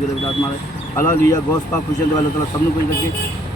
ਦੇ ਵਿਦਾਤ ਮਾਰੇ ਹਾਲੇਲੂਇਆ ਗੋਸਪਾ ਖੁਸ਼ੀਆਂ ਦੇ ਵਾਲੇ ਤਾਲਾ ਸਭ ਨੂੰ ਕੁਝ ਲੱਗੇ।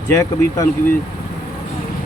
ਜੈ ਕਬੀਰ ਧੰਨ ਕਬੀਰ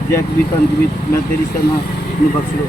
ਜੈ ਕਬੀਰ ਧੰਨ ਕਬੀਰ ਮੈਂ ਤੇਰੀ ਸ਼ਰਨ ਮੈਨੂੰ ਬਖਸ਼ ਲੋ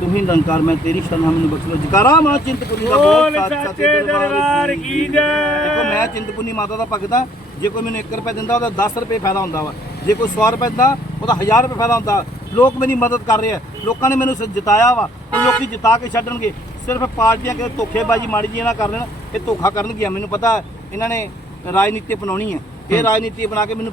ਤੂੰ ਹੀ ਨਿਰੰਕਾਰ ਮੈਂ ਤੇਰੀ ਸ਼ਰਨ ਮੈਨੂੰ ਬਖਸ਼ ਲੋ ਜਕਾਰਾ ਮਾ ਚਿੰਤਪੁਰਨੀ ਦਾ ਬੋਲ ਸੱਚੇ ਦਰਬਾਰ ਕੀ ਜੈ। ਦੇਖੋ ਮੈਂ ਚਿੰਤਪੁਰਨੀ ਮਾਤਾ ਦਾ ਭਗਤ ਹਾਂ। ਜੇ ਕੋਈ ਮੈਨੂੰ 1 ਰੁਪਏ ਦਿੰਦਾ ਉਹਦਾ 10 ਰੁਪਏ ਫਾਇਦਾ ਹੁੰਦਾ ਵਾ। ਜੇ ਕੋਈ 100 ਰੁਪਏ ਦਿੰਦਾ ਉਹਦਾ 1000 ਰੁਪਏ ਫਾਇਦਾ ਹੁੰਦਾ। ਲੋਕ ਮੇਰੀ ਮਦਦ ਕਰ ਰਹੇ ਆ। ਲੋਕਾਂ ਨੇ ਮੈਨੂੰ ਜਿਤਾਇਆ ਵਾ। ਉਹ ਲੋਕੀ ਜਿਤਾ ਕੇ ਛੱਡਣਗੇ। ਸਿਰਫ ਪਾਰਟੀਆਂ ਕਿ ਧੋਖੇਬਾਜ਼ੀ ਮਾੜੀ ਜੀ ਨਾ ਕਰ ਲੈਣ ਇਹ ਧੋਖਾ ਕਰਨਗੀਆਂ। ਮੈਨੂੰ ਪਤਾ ਹੈ, ਇਹਨਾਂ ਨੇ ਰਾਜਨੀਤੀ ਅਪਣਾਉਣੀ ਹੈ। ਇਹ ਰਾਜਨੀਤੀ ਬਣਾ ਕੇ ਮੈਨੂੰ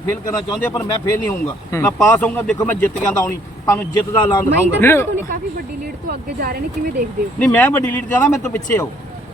ਫੇਲ ਕਰਨਾ ਚਾਹੁੰਦੇ ਆ ਪਰ ਮੈਂ ਫੇਲ ਨਹੀਂ ਹੋਊਂਗਾ। ਮੈਂ ਪਾਸ ਹੋਊਂਗਾ ਦੇਖੋ ਮੈਂ ਜਿੱਤ ਕੇ ਆਂਦਾ ਆਉਣੀ ਤੁਹਾਨੂੰ ਜਿੱਤ ਦਾ ਐਲਾਨ ਦਿਖਾਊਂਗਾ। ਮਹਿੰਦਰ ਤੁਸੀਂ ਕਾਫੀ ਵੱਡੀ ਲੀਡ ਤੋਂ ਅੱਗੇ ਜਾ ਰਹੇ ਨੇ ਕਿਵੇਂ ਦੇਖਦੇ ਹੋ? ਨਹੀਂ ਮੈਂ ਵੱਡੀ ਲੀਡ ਜਾਣਾ ਮੈਂ ਤੋਂ ਪਿੱਛੇ ਆਓ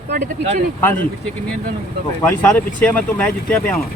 ਤੁਹਾਡੇ ਤਾਂ ਪਿੱਛੇ ਨੇ। ਹਾਂਜੀ। ਪਿੱਛੇ ਕਿੰਨੀਆਂ ਤੁਹਾਨੂੰ ਭਾਈ ਸਾਰੇ ਪਿੱਛੇ ਆ ਮੈਂ ਤੋਂ ਮੈਂ ਜਿੱਤਿਆ ਪਿਆ ਵਾਂ।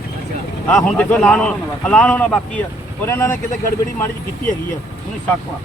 ਆ ਹੁਣ ਦੇਖੋ ਐਲਾਨ ਹੋਣਾ ਐਲਾਨ ਹੋਣਾ ਬਾਕੀ ਆ। ਔਰ ਇਹਨਾਂ ਨੇ ਕਿਤੇ ਗੜਬੜੀ ਮਾੜੀ ਜਿਹੀ ਕੀਤੀ ਹੈਗੀ ਆ। ਮੈਨੂੰ ਸ਼ੱਕ ਵਾ।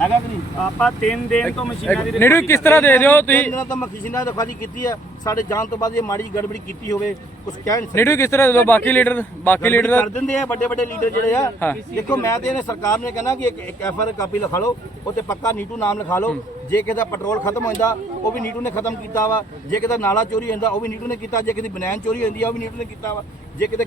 ਹੈਗਾ ਕਿ ਨਹੀਂ? ਆਪਾਂ 3 ਦਿਨ ਤੋਂ ਮਸ਼ੀਨਾਂ ਦੀ ਨੇੜੂ ਕਿਸ ਤਰ੍ਹਾਂ ਦੇ ਦਿਓ ਤੁਸੀਂ? ਇਹਨਾਂ ਤਾਂ ਮੈਂ ਕਿਸੇ ਨਾਲ ਰਖਵਾਲੀ ਕੀਤੀ ਆ ਸਾਡੇ ਜਾਣ ਤੋਂ ਬਾਅਦ ਇਹ ਮਾੜੀ ਜਿਹੀ ਗੜਬੜੀ ਕੀਤੀ ਹੋਵੇ ਕੁਝ ਕਹਿ ਨਹੀਂ ਨੇੜੂ ਕਿਸ ਤਰ੍ਹਾਂ ਦੇ ਦਿਓ? ਬਾਕੀ ਲੀਡਰ ਬਾਕੀ ਲੀਡਰ ਦਾ ਕਰ ਦਿੰਦੇ ਆ ਵੱਡੇ ਵੱਡੇ ਲੀਡਰ ਜਿਹੜੇ ਆ। ਦੇਖੋ ਮੈਂ ਤੇ ਇਹਨੇ ਸਰਕਾਰ ਨੇ ਕਹਿਣਾ ਕਿ ਇੱਕ ਇੱਕ ਐਫਆਰ ਕਾਪੀ ਲਿਖਾ ਲਓ ਉੱਤੇ ਪੱਕਾ ਨੀਟੂ ਨਾਮ ਲਿਖਾ ਲਓ। ਜੇ ਕਿਸੇ ਦਾ ਪੈਟਰੋਲ ਖਤਮ ਹੋ ਜਾਂਦਾ ਉਹ ਵੀ ਨੀਟੂ ਨੇ ਖਤਮ ਕੀਤਾ ਵਾ। ਜੇ ਕਿਸੇ ਦਾ ਨਾਲਾ ਚੋਰੀ ਹੋ ਜਾਂਦਾ ਉਹ ਵੀ ਨੀਟੂ ਨੇ ਕੀਤਾ। ਜੇ ਕਿਸੇ ਦੀ ਬਨੈਣ ਚੋਰੀ ਹੁੰਦੀ ਆ ਉਹ ਵੀ ਨੀਟੂ ਨੇ ਕੀਤਾ ਵਾ। ਜੇ ਕਿਤੇ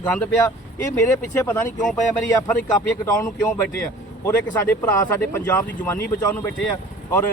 ਗੰਦ ਪਿਆ ਇਹ ਮੇਰੇ ਪਿੱਛੇ ਪਤਾ ਨਹੀਂ ਕਿਉਂ ਪਿਆ ਮੇਰੀ ਐਫਆਰ ਦੀ ਕਾਪੀਆਂ ਕਟਾਉਣ ਨੂੰ ਕਿਉਂ ਬੈਠੇ ਆ? ਔਰ ਇੱਕ ਸਾਡੇ ਭਰਾ ਸਾਡੇ ਪੰਜਾਬ ਦੀ ਜਵਾਨੀ ਬਚਾਉਣ ਨੂੰ ਬੈਠੇ ਆ ਔਰ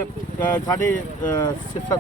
ਸਾਡੇ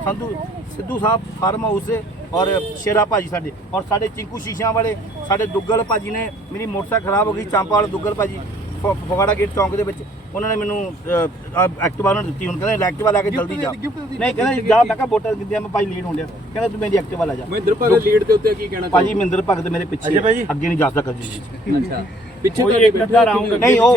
ਸੰਧੂ ਸਿੱਧੂ ਸਾਹਿਬ ਫਾਰਮ ਹਾਊਸ ਔਰ ਸ਼ੇਰਾ ਭਾਜੀ ਸਾਡੇ ਔਰ ਸਾਡੇ ਚਿੰਕੂ ਸ਼ੀਸ਼ਿਆਂ ਵਾਲੇ ਸਾਡੇ ਦੁੱਗਲ ਭਾਜੀ ਨੇ ਮੇਰੀ ਮੋਟਰਸਾਈਕਲ ਖਰਾਬ ਹੋ ਗਈ ਚਾਂਪਾ ਵਾਲੇ ਦੁੱਗਲ ਭਾਜੀ ਫਗਵਾੜਾ ਗੇਟ ਚੌਂਕ ਦੇ ਵਿੱਚ ਉਹਨਾਂ ਨੇ ਮੈਨੂੰ ਐਕਟਿਵਾ ਉਹਨਾਂ ਨੂੰ ਦਿੱਤੀ ਹੁਣ ਕਹਿੰਦੇ ਐਕਟਿਵਾ ਲੈ ਕੇ ਜਲਦੀ ਜਾ। ਨਹੀਂ ਕਹਿੰਦੇ ਜਾ ਮੈਂ ਕਿਹਾ ਵੋਟਰ ਦਿੰਦੇ ਮੈਂ ਭਾਈ ਲੇਟ ਹੋਣ ਡਿਆ ਕਹਿੰਦਾ ਤੂੰ ਮੇਰੀ ਐਕਟਿਵਾ ਲੈ ਜਾ। ਮਹਿੰਦਰ ਭਗਤ ਲੀਡ ਦੇ ਉੱਤੇ ਕੀ ਕਹਿਣਾ ਭਾਜੀ ਮਹਿੰਦਰ ਭਗਤ ਮੇਰੇ ਪਿੱਛੇ। ਅੱਗੇ ਨਹੀਂ ਜਾ ਸਕਦਾ ਜੀ। ਅੱਛਾ। ਪਿੱਛੇ ਤਾਂ ਇੱਕ ਅੱਧਾ ਰਾਉਂਡ ਨਹੀਂ ਉਹ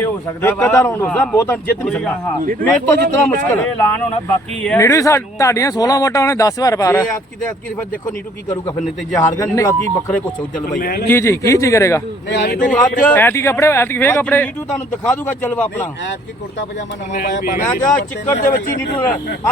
ਇੱਕ ਅੱਧਾ ਰਾਉਂਡ ਹੋ ਸਕਦਾ ਬਹੁਤਾ ਜਿੱਤ ਨਹੀਂ ਸਕਦਾ। ਮੇਰੇ ਤੋਂ ਜਿੱਤਣਾ ਮੁਸ਼ਕਲ ਹੈ ਐਲਾਨ ਹੋਣਾ ਬਾਕੀ ਹੈ ਨੇੜੂ ਸਾ ਤੁਹਾਡੀਆਂ 16 ਵੋਟਾਂ ਉਹਨੇ 10 ਵਾਰ ਪਾ ਜੇ ਰਿਹਾ ਐਤਕੀ ਤੇ ਐਤਕੀ ਫਿਰ ਦੇਖੋ ਨੀਟੂ ਕੀ ਕਰੂਗਾ ਫਿਰ ਨਹੀਂ ਤੇ ਜੇ ਹਾਰ ਗਿਆ ਨੀਟੂ ਐਤਕੀ ਵੱਖਰੇ ਕੁਛ ਹੋ ਚੱਲ ਬਾਈ। ਕੀ ਜੀ ਕੀ ਜੀ ਕਰੇਗਾ? ਨਹੀਂ ਨੀਟੂ ਅੱਜ ਐਤਕੀ ਕੱਪੜੇ ਐਤਕੀ ਫੇਰ ਕੱਪੜੇ। ਨੀਟੂ ਤੁਹਾਨੂੰ ਦਿਖਾ ਦੂਗਾ ਜਲਵਾ ਆਪਣਾ। ਐਤਕੀ ਕੁੜਤਾ ਪਜਾਮਾ ਨਵਾਂ ਪਾਇਆ ਮੈਂ ਕਿਹਾ ਚਿੱਕੜ ਦੇ ਵਿੱਚ ਹੀ ਨੀਟੂ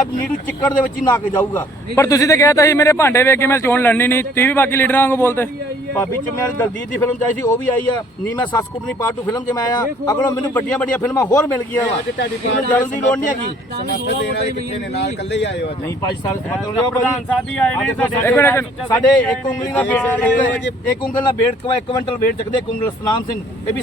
ਅੱਜ ਨੀਟੂ ਚਿੱਕੜ ਦੇ ਵਿੱਚ ਹੀ ਨਾ ਕੇ ਜਾਊਗਾ। ਪਰ ਤੁਸੀਂ ਤਾਂ ਕਹਿਤਾ ਸੀ ਮੇਰੇ ਭਾਂਡੇ ਵੇਖ ਕੇ ਮੈਂ ਚੋਣ ਲੜਨੀ ਨਹੀਂ। ਤੁਸੀਂ ਵੀ ਬਾਕੀ ਲੀਡਰਾਂ ਵਾਂਗੂ ਬੋਲਦੇ। ਭਾਬੀ ਚ ਮੈਂ ਦਲਜੀਤ ਦੀ ਫਿਲਮ ਚਾਹੀ ਸੀ ਉਹ ਵੀ ਆਈ ਆ। ਨੀ ਮੈਂ ਸੱਸ ਕੁੱਟਣੀ ਪਾਰਟ 2 ਫਿਲਮ ਚ ਮੈਂ ਆਇਆ। ਅਗਲੋਂ ਮੈਨੂੰ ਵੱਡੀਆਂ ਵੱਡੀਆਂ ਫਿਲਮਾਂ ਹੋਰ ਮਿਲ ਗਈਆਂ ਵਾ। ਮੈਨੂੰ ਜਲਦੀ ਦੀ ਲੋੜ ਨਹੀਂ ਹੈਗੀ। ਸਮਰਥਨ ਵਾਲੇ ਕਿੱਥੇ ਨੇ? ਨਾਲ ਇਕੱਲੇ ਹੀ ਆਏ ਹੋ ਅੱਜ। ਨਹੀਂ ਭਾਈ ਸਾਰੇ ਸਮਝਦੇ ਹੋ ਪ੍ਰਧਾਨ ਸਾਹਿਬ ਵੀ ਆਏ ਨੇ ਸਾਡੇ ਇੱਕ। ਸਾਡੇ ਉਂਗਲੀ ਨਾਲ ਬੇੜ ਇੱਕ- ਉਂਗਲ ਨਾਲ ਬੇੜ ਕਵਾ ਇੱਕ ਕੁਇੰਟਲ ਬੇੜ ਚੱਕਦੇ ਇੱਕ ਉਂਗਲ ਸਤਨਾਮ ਸਿੰਘ। ਇਹ ਵੀ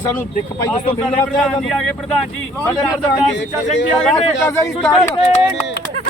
ਸਾਨੂੰ ਦਿਖ ਭਾਈ ਦੱਸੋ ਮਿਲਣ ਸਾਡੇ ਵਾਸਤੇ ਆਇਆ ਪ੍ਰਧਾਨ ਜੀ ਆ ਗਏ ਪ੍ਰਧਾਨ ਜੀ। ਸਾਡੇ ਪ੍ਰਧਾਨ ਜੀ। ਸੁੱਚਾ ਸਿੰਘ ਜੀ ਆ ਗਏ ਨੇ। Sucha Singh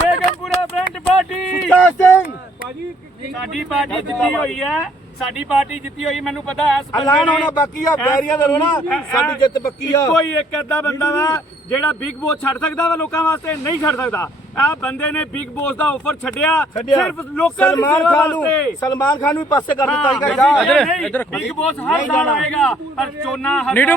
Begampura front party. ਸੁੱਚਾ ਸਿੰਘ। ਸਾਡੀ ਪਾਰਟੀ ਜਿੱਤੀ ਹੋਈ ਹੈ। ਸਾਡੀ ਪਾਰਟੀ ਜਿੱਤੀ ਹੋਈ ਮੈਨੂੰ ਪਤਾ ਬੰਦੇ ਐਲਾਨ ਹੋਣਾ ਬਾਕੀ ਆ ਬੈਰੀਆਂ ਦਾ ਰੋਣਾ ਸਾਡੀ ਜਿੱਤ ਪੱਕੀ ਆ। ਕੋਈ ਇੱਕ ਅੱਧਾ ਬੰਦਾ ਵਾ ਜਿਹੜਾ ਬਿਗ ਬੋਸ ਛੱਡ ਸਕਦਾ ਵਾ ਲੋਕਾਂ ਵਾਸਤੇ ਨਹੀਂ ਛੱਡ ਸਕਦਾ। ਆ ਬੰਦੇ ਨੇ ਬਿਗ ਬੋਸ ਦਾ ਆਫਰ ਛੱਡਿਆ ਸਿਰਫ ਲੋਕਾਂ ਦੀ ਸਲਮਾਨ ਖਾਨ ਨੂੰ ਸਲਮਾਨ ਖਾਨ ਨੂੰ ਵੀ ਪਾਸੇ ਕਰ ਦਿੱਤਾ ਹਾਂ, ਸੀਗਾ ਅਸੀਂ ਜਾ ਇੱਧਰ- ਨਹੀਂ, ਇੱਧਰ ਰੱਖੋ। ਬਿਗ ਬੋਸ ਹਰ ਸਾਲ। ਆਏਗਾ ਪਰ ਚੋਣਾ ਹਰ ਨੀਟੂ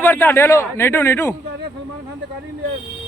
ਪਰ ਤੁਹਾਡੇ ਲੋ ਨੀਟੂ ਨੀਟੂ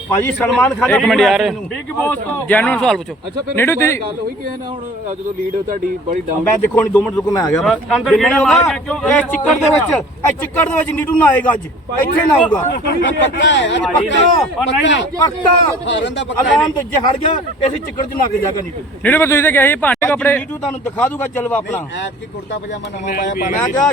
ਭਾਜੀ ਸਲਮਾਨ ਖਾਨ ਇੱਕ ਮਿੰਟ ਯਾਰ। ਬਿਗ ਬੋਸ ਤੋਂ ਜੈਨੂਨ ਸਵਾਲ ਪੁੱਛੋ ਨੀਟੂ ਤੁਸੀਂ ਗੱਲ ਹੋਈ ਕਿ ਨਾ ਹੁਣ ਜਦੋਂ ਲੀਡ ਤੁਹਾਡੀ ਬੜੀ ਡਾਊਨ ਮੈਂ ਦੇਖੋ ਨਹੀਂ 2 ਮਿੰਟ ਰੁਕੋ ਮੈਂ ਆ ਗਿਆ ਅੰਦਰ ਹੋਗਾ, ਮਾਰ ਇਹ ਚਿੱਕੜ ਦੇ ਵਿੱਚ ਇਹ ਚਿੱਕੜ ਦੇ ਵਿੱਚ ਨੀਟੂ ਨਾ ਆਏਗਾ ਅੱਜ ਇੱਥੇ ਨਾ ਆਊਗਾ ਪੱਕਾ ਹੈ ਅੱਜ ਪੱਕਾ ਪੱਕਾ ਹਾਰਨ ਦਾ ਪੱਕਾ ਅਲਾਮ ਤੇ ਜੇ ਹਟ ਗਿਆ ਇਸੇ ਚਿੱਕੜ 'ਚ ਨਾ ਕੇ ਜਾਗਾ ਨੀਟੂ। ਨੀਟੂ ਪਰ ਤੁਸੀਂ ਤਾਂ ਕਿਹਾ ਸੀ ਭਾਂਡੇ ਕੱਪੜੇ ਨੀਟੂ ਤੁਹਾਨੂੰ ਦਿਖਾ ਦੂਗਾ ਜਲਵਾ ਆਪਣਾ। ਐਤਕੀ ਕੁੜਤਾ ਪਜਾਮਾ ਨਵਾਂ ਪਾਇਆ ਮੈਂ ਕਿਹਾ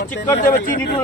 ਚਿੱਕੜ ਦੇ ਵਿੱਚ ਹੀ ਨੀਟੂ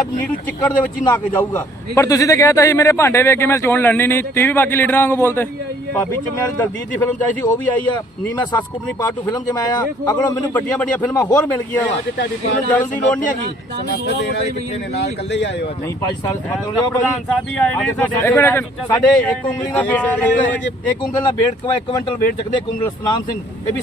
ਅੱਜ ਨੀਟੂ ਚਿੱਕੜ ਦੇ ਵਿੱਚ ਹੀ ਨਾ ਕੇ ਜਾਊਗਾ। ਪਰ ਤੁਸੀਂ ਤਾਂ ਕਹਿਤਾ ਸੀ ਮੇਰੇ ਭਾਂਡੇ ਵੇਖ ਕੇ ਮੈਂ ਚੋਣ ਲੜਨੀ ਨਹੀਂ ਤੁਸੀਂ ਵੀ ਬਾਕੀ ਲੀਡਰਾਂ ਵਾਂਗੂ ਬੋਲਦੇ। ਭਾਬੀ ਚ ਮੈਂ ਦਲਜੀਤ ਦੀ ਫਿਲਮ ਚਾਹੀ ਸੀ ਉਹ ਵੀ ਆਈ ਆ। ਨੀ ਮੈਂ ਸੱਸ ਕੁੱਟਣੀ ਪਾਰਟ 2 ਫਿਲਮ ਚ ਮੈਂ ਆਇਆ। ਅਗਲੋਂ ਮੈਨੂੰ ਵੱਡੀਆਂ ਵੱਡੀਆਂ ਫਿਲਮਾਂ ਹੋਰ ਮਿਲ ਗਈਆਂ ਵਾ। ਮੈਨੂੰ ਜਲਦੀ ਦੀ ਲੋੜ ਨਹੀਂ ਹੈਗੀ। ਸਮਰਥਨ ਦੇਣ ਵਾਲੇ ਕਿੱਥੇ ਨੇ ਨਾਲ ਇਕੱਲੇ ਹੀ ਆਏ ਹੋ ਅੱਜ ਨਹੀਂ ਭਾਈ। ਸਾਰੇ ਸਮਝਦੇ ਹੋ ਪ੍ਰਧਾਨ ਸਾਹਿਬ ਵੀ ਆਏ ਨੇ ਸਾਡੇ ਇੱਕ। ਸਾਡੇ ਉਂਗਲੀ ਨਾਲ ਬੇੜ ਇੱਕ- ਇੱਕ ਉਂਗਲ ਨਾਲ ਬੇੜ ਕਵਾ ਇੱਕ ਕੁਇੰਟਲ ਬੇੜ ਚੱਕਦੇ ਇੱਕ ਉਂਗਲ ਸਤਨਾਮ ਸਿੰਘ। ਇਹ ਵੀ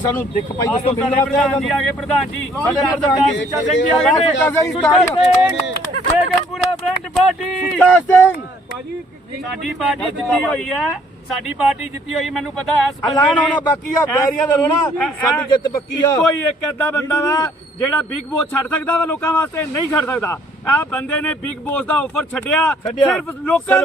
ਸਾਨੂੰ ਦਿਖ ਭਾਈ ਦੱਸੋ ਮਿਲਣ ਸਾਡੇ ਵਾਸਤੇ ਆਇਆ ਪ੍ਰਧਾਨ ਜੀ ਆ ਗਏ ਪ੍ਰਧਾਨ ਜੀ। ਸਾਡੇ ਪ੍ਰਧਾਨ ਜੀ। ਸੁੱਚਾ ਸਿੰਘ ਜੀ ਆ ਗਏ ਨੇ। Sucha Singh Sucha star. Singh. Begampura front party. Sucha Singh. ਸਾਡੀ ਪਾਰਟੀ ਜਿੱਤੀ ਹੋਈ ਹੈ। ਸਾਡੀ ਪਾਰਟੀ ਜਿੱਤੀ ਹੋਈ ਮੈਨੂੰ ਪਤਾ ਹੈ ਇਸ ਬੰਦੇ ਐਲਾਨ ਹੋਣਾ ਬਾਕੀ ਆ ਬੈਰੀਆਂ ਦਾ ਰੋਣਾ ਸਾਡੀ ਜਿੱਤ ਪੱਕੀ ਆ। ਕੋਈ ਇੱਕ ਅੱਧਾ ਬੰਦਾ ਵਾ ਜਿਹੜਾ ਬਿਗ ਬੋਸ ਛੱਡ ਸਕਦਾ ਵਾ ਲੋਕਾਂ ਵਾਸਤੇ ਨਹੀਂ ਛੱਡ ਸਕਦਾ। ਆ ਬੰਦੇ ਨੇ ਬਿਗ ਬੋਸ ਦਾ ਆਫਰ ਛੱਡਿਆ ਛੱਡਿਆ। ਸਿਰਫ ਲੋਕਾਂ ਦੀ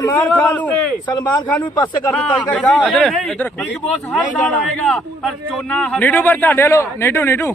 ਸਲਮਾਨ ਸੇਵਾ ਖਾਨ ਨੂੰ ਵਾਸਤੇ। ਸਲਮਾਨ ਖਾਨ ਨੂੰ ਵੀ ਪਾਸੇ ਕਰ ਦਿੱਤਾ ਸੀਗਾ ਜਾ ਇੱਧਰ-। ਬਿਗ ਬੋਸ ਹਰ ਸਾਲ ਜਾਣਾ। ਆਏਗਾ ਪਰ ਹਰ ਨੀਟੂ ਸਾਲ ਪਰ ਤੁਹਾਡੇ ਲੋ ਨੀਟੂ ਨੀਟੂ।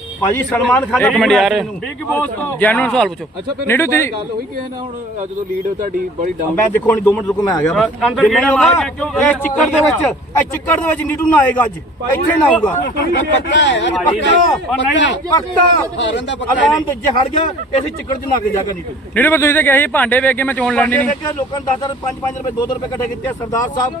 ਭਾਜੀ ਸਲਮਾਨ ਖਾਨ ਇੱਕ ਮਿੰਟ ਯਾਰ। ਬਿਗ ਬੋਸ ਤੋਂ। ਜੈਨੂਨ ਸਵਾਲ ਪੁੱਛੋ। ਨੀਟੂ ਤੁਸੀਂ ਗੱਲ ਹੋਈ ਕਿ ਨਾ ਹੁਣ ਜਦੋਂ ਲੀਡ ਤੁਹਾਡੀ ਬੜੀ ਡਾਊਨ ਮੈਂ ਦੇਖੋ ਨਹੀਂ 2 ਮਿੰਟ ਰੁਕੋ ਮੈਂ ਆ ਗਿਆ ਅੰਦਰ ਮਾਰ ਕਿਉਂ- ਇਹ ਚਿੱਕੜ ਦੇ ਵਿੱਚ ਇਹ ਚਿੱਕੜ ਦੇ ਵਿੱਚ ਨੀਟੂ ਨਾ ਆਏਗਾ ਅੱਜ। ਇੱਥੇ ਨਾ ਆਊਗਾ। ਪੱਕਾ ਹੈ ਅੱਜ ਪੱਕਾ ਪੱਕਾ ਹਾਰਨ ਦਾ ਪੱਕਾ ਅਲਾਮ ਤੇ ਜੇ ਹਟ ਗਿਆ ਇਸੇ ਚਿੱਕੜ 'ਚ ਨਾ ਕੇ ਜਾਗਾ ਨੀਟੂ ਨੀਟੂ ਪਰ ਤੁਸੀਂ ਤਾਂ ਕਿਹਾ ਸੀ ਭਾਂਡੇ ਵੇਖ ਕੇ ਮੈਂ ਚੋਣ ਲੜਨੀ ਨਹੀਂ ਲੋਕਾਂ ਨੇ 10 ਰੁਪਏ 5 5 ਰੁਪਏ 2 ਰੁਪਏ ਇਕੱਠੇ ਕੀਤੇ। ਸਰਦਾਰ ਸਾਹਿਬ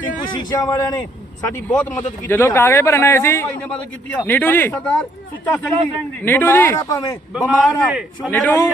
ਚਿੰਕੂ ਸ਼ੀਸ਼ਿਆਂ ਵਾਲਿਆਂ ਨੇ। ਸਾਡੀ ਬਹੁਤ ਮਦਦ ਕੀਤੀ ਜਦੋਂ। ਕਾਗਜ਼ ਭਰਨ ਆਏ ਸੀ- ਭਾਈ ਨੇ ਮਦਦ ਕੀਤੀ ਆ। ਨੀਟੂ ਜੀ। ਸਰਦਾਰ ਸੁੱਚਾ ਸਿੰਘ ਜੀ। ਨੀਟੂ ਜੀ। ਭਾਵੇਂ ਬਿਮਾਰ ਆ। ਜੀ। ਨੀਟੂ।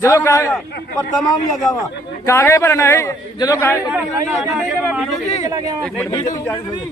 ਜਦੋਂ ਕਾਗਜ਼- ਪਰ ਤਮਾ ਵੀ ਹੈਗਾ ਵਾ। ਕਾਗਜ਼ ਭਰਨ ਆਏ ਜਦੋਂ ਕਾਗਜ਼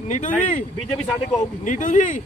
ਨੀਟੂ ਜੀ। ਬੀਜੇਪੀ ਸਾਡੇ ਕੋਲ ਆਊਗੀ। ਨੀਟੂ ਜੀ।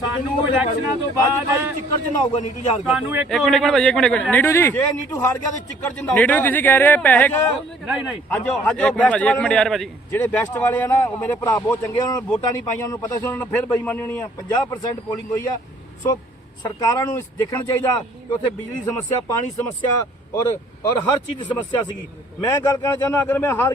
ਸਾਨੂੰ ਇਲੈਕਸ਼ਨਾਂ ਤੋਂ ਅੱਜ ਬਾਅਦ ਭਾਈ ਚਿੱਕੜ ਚ ਨਾ ਆਊਗਾ ਨੀਟੂ ਗਿਆ ਤੁਹਾਨੂੰ ਇੱਕ ਇੱਕ ਮਿੰਟ ਇੱਕ ਮਿੰਟ ਭਾਜੀ ਇੱਕ ਮਿੰਟ ਇੱਕ ਮਿੰਟ। ਨੀਟੂ ਜੀ? ਜੇ ਨੀਟੂ ਹਾਰ ਗਿਆ ਤੇ ਚਿੱਕੜ ਚ ਨਾ ਨੀਟੂ ਤੁਸੀਂ ਕਹਿ ਰਹੇ ਪੈਸੇ ਨਹੀਂ ਨਹੀਂ। ਅੱਜ ਅੱਜ ਇੱਕ ਮਿੰਟ ਭਾਜੀ ਇੱਕ ਮਿੰਟ ਯਾਰ ਭਾਜੀ। ਜਿਹੜੇ ਬੈਸਟ ਵਾਲੇ ਆ ਨਾ ਉਹ ਮੇਰੇ ਭਰਾ ਬਹੁਤ ਚੰਗੇ ਆ, ਉਹਨਾਂ ਨੇ ਵੋਟਾਂ ਨਹੀਂ ਪਾਈਆਂ ਉਹਨਾਂ ਨੂੰ ਪਤਾ ਸੀ ਉਹਨਾਂ ਨੇ ਫਿਰ ਬੇਈਮਾਨੀ ਹੋਣੀ ਆ। 50% ਪੋਲਿੰਗ ਹੋਈ ਆ। ਸੋ ਸਰਕਾਰਾਂ ਨੂੰ ਇਸ ਦੇਖਣਾ ਚਾਹੀਦਾ ਕਿ ਉੱਥੇ ਬਿਜਲੀ ਸਮੱਸਿਆ ਪਾਣੀ ਸਮੱਸਿਆ ਔਰ ਔਰ ਹਰ ਚੀਜ਼ ਦੀ ਸਮੱਸਿਆ ਸੀਗੀ। ਮੈਂ ਗੱਲ ਕਰਨਾ ਚਾਹੁੰਦਾ ਅਗਰ ਮੈਂ ਹਾਰ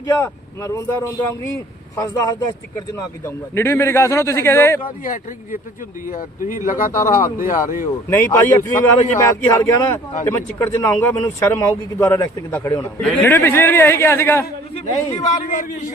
ਗਿਆ ਮੈਂ ਰੋਂਦਾ ਰੋਂਦਾ ਨਹੀਂ ਹੱਸਦਾ ਹੱਸਦਾ ਚੱਕਰ 'ਚ ਨਾ ਕੇ ਜਾਊਂਗਾ ਜੀ। ਮੇਰੀ ਗੱਲ ਸੁਣੋ ਤੁਸੀਂ ਕਹਿੰਦੇ ਲੋਕਾਂ ਦੀ ਹੈਟ੍ਰਿਕ ਜਿੱਤ ਚ ਹੁੰਦੀ ਹੈ। ਤੁਸੀਂ ਲਗਾਤਾਰ ਹਾਰਦੇ ਆ ਰਹੇ ਹੋ। ਨਹੀਂ ਭਾਈ ਅੱਠਵੀਂ ਵਾਰ ਜੇ ਮੈਂ ਕੀ ਹਾਰ ਗਿਆ ਨਾ। ਤੇ ਮੈਂ ਚਿੱਕੜ 'ਚ ਨਾ ਆਊਂਗਾ ਮੈਨੂੰ ਸ਼ਰਮ ਆਊਗੀ ਕਿ ਦੁਬਾਰਾ ਇਲੈਕਸ਼ਨ ਕਿੱਦਾਂ ਖੜੇ ਹੋਣਾ। ਨੀਟੂ ਪਿਛਲੀ ਵਾਰ ਵੀ ਇਹੀ ਕਿਹਾ ਸੀਗਾ। ਨਹੀਂ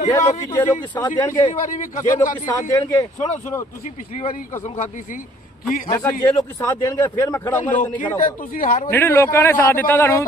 ਜੇ ਲੋਕੀ ਜੇ ਲੋਕੀ ਸਾਥ ਦੇਣਗੇ ਜੇ ਲੋਕੀ ਸਾਥ ਦੇਣਗੇ। ਸੁਣੋ ਸੁਣੋ ਤੁਸੀਂ ਪਿਛਲੀ ਵਾਰੀ ਕਸਮ ਖਾਦੀ ਸੀ। ਕਿ ਮੈਂ ਕਿਹਾ ਜੇ ਲੋਕੀ ਸਾਥ ਦੇਣਗੇ ਫਿਰ ਮੈਂ ਖੜਾ ਹੋਊਂਗਾ ਨਹੀਂ ਲੋਕੀ ਖੜਾ ਤੇ ਹੋਊਂਗਾ ਤੁਸੀਂ ਹਰ ਵਾਰੀ ਨੀਟੂ ਲੋਕਾਂ ਨੇ ਸਾਥ ਦਿੱਤਾ ਤੁਹਾਨੂੰ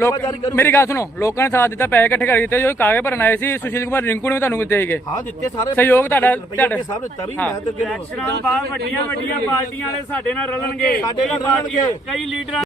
ਲੋਕ। ਮੇਰੀ ਗੱਲ ਸੁਣੋ ਲੋਕਾਂ ਨੇ ਸਾਥ ਦਿੱਤਾ ਪੈਸੇ ਇਕੱਠੇ ਕਰ ਦਿੱਤੇ ਜੋ ਕਾਗਜ਼ ਭਰਨ ਆਏ ਸੀ ਸੁਸ਼ੀਲ ਕੁਮਾਰ ਰਿੰਕੂ ਨੇ ਵੀ ਤੁਹਾਨੂੰ ਦਿੱਤੇ ਸੀਗੇ ਹਾਂ ਦਿੱਤੇ ਸਾਰੇ ਸਹਿਯੋਗ ਤੁਹਾਡਾ- ਰੁਪਈਏ ਤੁਹਾਡਾ- ਸਭ ਦਿੱਤਾ ਵੀ ਹਾਂ। ਮੈਂ ਤੇ ਅੱਗੇ ਨੂੰ- ਇਲੈਕਸ਼ਨਾਂ ਤੋਂ ਬਾਅਦ ਵੱਡੀਆਂ ਵੱਡੀਆਂ ਪਾਰਟੀਆਂ ਵਾਲੇ ਸਾਡੇ ਨਾਲ ਰਲਣਗੇ ਸਾਡੇ ਨਾਲ ਰਲਣਗੇ। ਕਈ ਲੀਡਰਾਂ